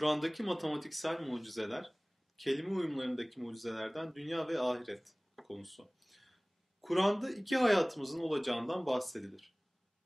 Kur'an'daki matematiksel mucizeler, kelime uyumlarındaki mucizelerden dünya ve ahiret konusu. Kur'an'da iki hayatımızın olacağından bahsedilir.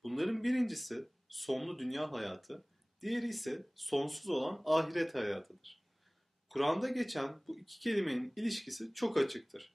Bunların birincisi sonlu dünya hayatı, diğeri ise sonsuz olan ahiret hayatıdır. Kur'an'da geçen bu iki kelimenin ilişkisi çok açıktır.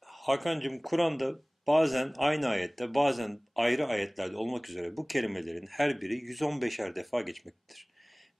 Hakan'cığım Kur'an'da bazen aynı ayette bazen ayrı ayetlerde olmak üzere bu kelimelerin her biri 115'er defa geçmektedir.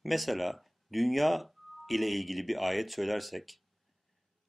Mesela dünya ile ilgili bir ayet söylersek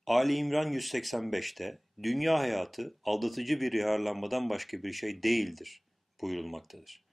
Ali İmran 185'te dünya hayatı aldatıcı bir yararlanmadan başka bir şey değildir buyurulmaktadır.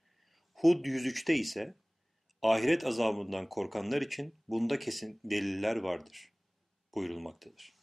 Hud 103'te ise ahiret azabından korkanlar için bunda kesin deliller vardır buyurulmaktadır.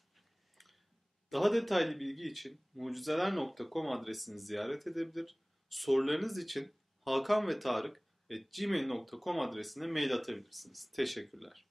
Daha detaylı bilgi için mucizeler.com adresini ziyaret edebilir. Sorularınız için Hakan ve Tarık gmail.com adresine mail atabilirsiniz. Teşekkürler.